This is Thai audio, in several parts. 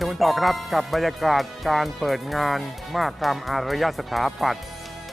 ชมกันต่อครับกับบรรยากาศการเปิดงานมหกรรมอารยสถาปัตย์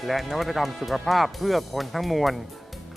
และนวัตกรรมสุขภาพเพื่อคนทั้งมวล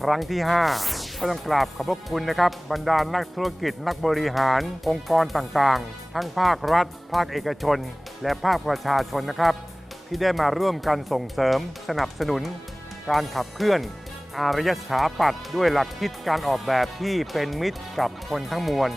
ครั้งที่ 5 ก็ต้องกราบขอบพระคุณนะครับ บรรดานักธุรกิจนักบริหาร องค์กรต่างๆ ทั้งภาครัฐ ภาคเอกชน และภาคประชาชนนะครับ ที่ได้มาร่วมกันส่งเสริม สนับสนุน การขับเคลื่อน อารยสถาปัตย์ด้วยหลักคิดการออกแบบที่เป็นมิตรกับคนทั้งมวล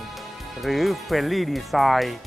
หรือเฟรนลี่ดีไซน์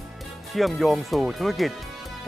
ชื่อมโยงสู่ธุรกิจ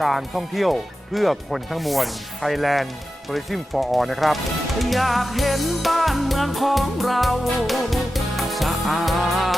การท่องเที่ยวเพื่อคนทั้งมวล Thailand Tourism for All นะครับ อยากเห็นบ้านเมืองของเรา สะอา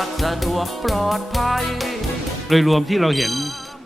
ดสะดวกปลอดภัย โดยรวมที่เราเห็น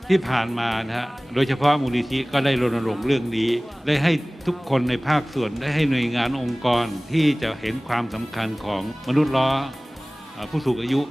ที่ผ่านมานะฮะ โดยเฉพาะมูลนิธิก็ได้รณรงค์เรื่องนี้ ได้ให้ทุกคนในภาคส่วนได้ให้หน่วยงานองค์กรที่จะเห็นความสำคัญของมนุษย์ล้อเอ่อผู้สูงอายุ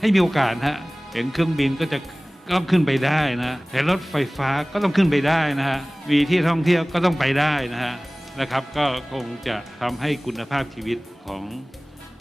ให้มีโอกาสนะฮะเห็นเครื่องบินก็จะ ก็ต้องขึ้นไปได้นะเห็นรถไฟฟ้าก็ต้องขึ้นไปได้นะฮะมีที่ท่องเที่ยวก็ต้องไปได้นะฮะนะครับก็คงจะทำให้คุณภาพชีวิตของ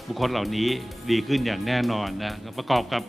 บุคคลเหล่านี้ดีขึ้นอย่างแน่นอนนะประกอบกับ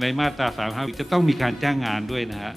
ในมาตรา35จะต้องมีการจ้างงานด้วยนะฮะ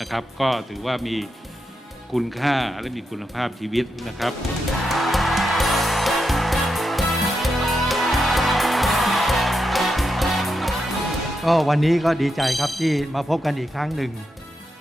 นะครับ ก็ถือว่ามีคุณค่าและมีคุณภาพชีวิตนะครับ ก็วันนี้ก็ดีใจครับที่มาพบกันอีกครั้งหนึ่ง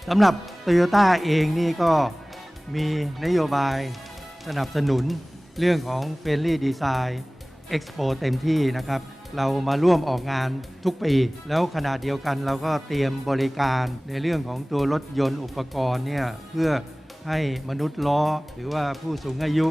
สำหรับโตโยต้าเองนี่ก็มีนโยบายสนับสนุนเรื่องของ f r ร e n d l y Design Expo เต็มที่นะครับ เรามาร่วมออกงานทุกปี แล้วขณะเดียวกันเราก็เตรียมบริการในเรื่องของตัวรถยนต์อุปกรณ์เนี่ยเพื่อให้มนุษย์ล้อ หรือว่าผู้สูงอายุ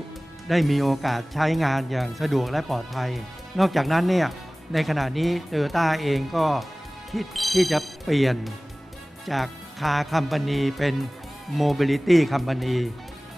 ได้มีโอกาสใช้งานอย่างสะดวกและปลอดภัย นอกจากนั้นเนี่ยในขณะนี้โตโยต้าเองก็ คิดที่จะเปลี่ยนจากคาคัม p านีเป็นโมบิลิตี้คัม p านี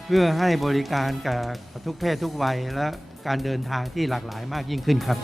เพื่อให้บริการกับทุกเพศทุกวัย และการเดินทางที่หลากหลายมากยิ่งขึ้นครับ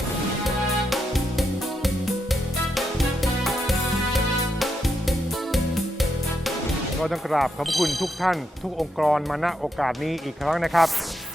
ก็ต้องกราบขอบพระคุณทุกท่าน ทุกองค์กรมาณโอกาสนี้อีกครั้งนะครับ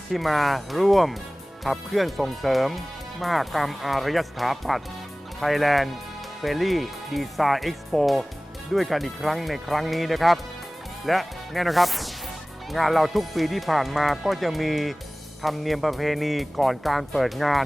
ที่มาร่วมขับเคลื่อนส่งเสริม มหกรรมอารยสถาปัตย์ Thailand f a i r y Design Expo ด้วยกันอีกครั้งในครั้งนี้นะครับ และแน่นอนครับ งานเราทุกปีที่ผ่านมาก็จะมีธรรมเนียมประเพณีก่อนการเปิดงาน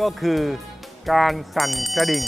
ก็คือการสั่นกระดิ่ง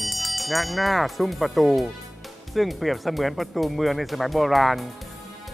ณหน้าซุ้มประตู ซึ่งเปรียบเสมือนประตูเมืองในสมัยโบราณ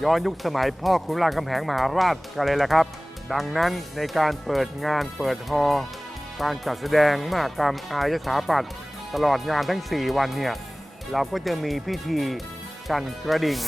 ย้อนยุคสมัยพ่อขุนรามคำแหงมหาราชกันเลยแหละครับ ดังนั้นในการเปิดงานเปิดฮอร์การจัดแสดงมหกรรมอายสถาปัตย์ ตลอดงานทั้ง 4 วันเนี่ยเราก็จะมีพิธีสั่นกระดิ่ง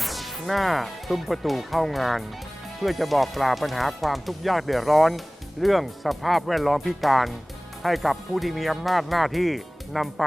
หน้าซุ้มประตูเข้างาน เพื่อจะบอกกล่าวปัญหาความทุกข์ยากเดือดร้อน เรื่องสภาพแวดล้อมพิการ ให้กับผู้ที่มีอำนาจหน้าที่นำไป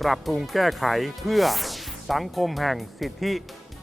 ปรับปรุงแก้ไขเพื่อสังคมแห่งสิทธิ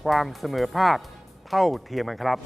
ความเสมอภาคเท่าเทียมกันครับ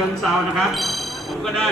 ชาเชิงเซานะครับ ผมก็ได้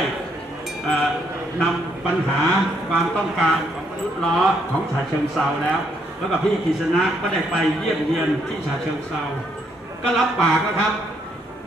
นำปัญหาความต้องการของมนุษย์ล้อของชาเชิงเซาแล้วแล้วกับพี่กฤษณะก็ได้ไปเยี่ยมเยียนที่ชาเชิงเซาก็รับปากนะครับ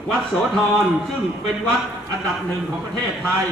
วัดโสธรซึ่งเป็นวัดอันดับหนึ่งของประเทศไทย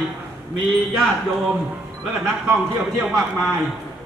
มีญาติโยม และก็นักท่องเที่ยวเที่ยวมากมาย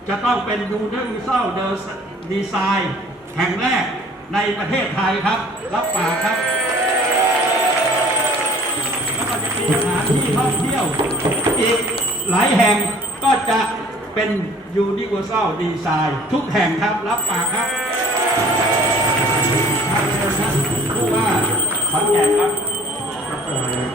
จะต้องเป็นยูนิเวอร์แซลเดอร์ดีไซน์แห่งแรกในประเทศไทยครับ รับปากครับ ที่ท่องเที่ยว อีกหลายแห่งก็จะเป็น Universal Design ทุกแห่งครับรับปากครับผู้ว่าขอนแก่นครับ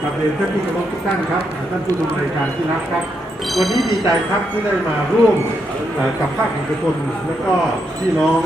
กับเรียนท่านที่เคารพทุกท่านครับ ท่านผู้ดำเนินการที่รักครับ วันนี้ดีใจครับที่ได้มาร่วมกับภาคเอกชนและก็พี่น้อง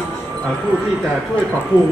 ผู้ที่จะช่วยปรับปรุง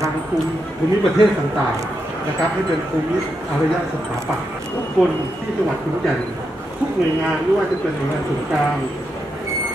ทางภูมิประเทศต่างๆ นะครับให้เป็นภูมิอารยสถาปัตย์ทุกคนที่จังหวัดขอนแก่นทุกหน่วยงานไม่ว่าจะเป็นหน่วยงานส่วนกลาง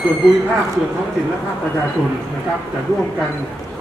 ส่วนภูมิภาคส่วนท้องถิ่นและภาคประชาชนนะครับ จะร่วมกัน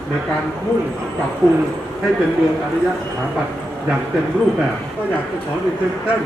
ในการมุ่งปรับปรุงให้เป็นเมืองอารยสถาปัตย์อย่างเต็มรูปแบบ ก็อยากจะขอเรียนเชิญทุกท่าน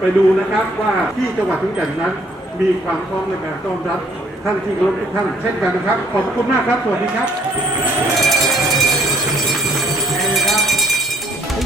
ไปดูนะครับว่าที่จังหวัดขอนแก่นนั้น มีความพร้อมในการต้อนรับท่านที่รพทุกท่านเช่นกันนะครับ ขอบคุณมากครับ สวัสดีครับ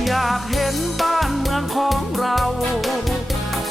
อยากเห็นบ้านเมืองของเรา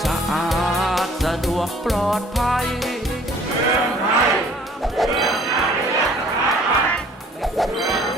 สะอาดสะดวกปลอดภัยเมืองไทยเมืองอายเมือง